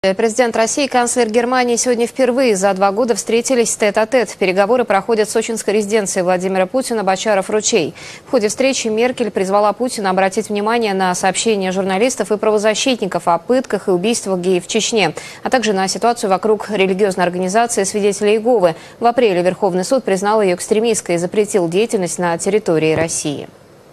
Президент России и канцлер Германии сегодня впервые за два года встретились тет-а-тет. Переговоры проходят в сочинской резиденции Владимира Путина Бочаров-Ручей. В ходе встречи Меркель призвала Путина обратить внимание на сообщения журналистов и правозащитников о пытках и убийствах геев в Чечне, а также на ситуацию вокруг религиозной организации свидетелей Иеговы. В апреле Верховный суд признал ее экстремистской и запретил деятельность на территории России.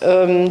Эм,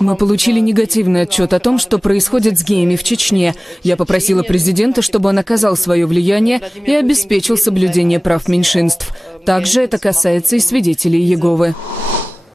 Мы получили негативный отчет о том, что происходит с геями в Чечне. Я попросила президента, чтобы он оказал свое влияние и обеспечил соблюдение прав меньшинств. Также это касается и свидетелей Еговы.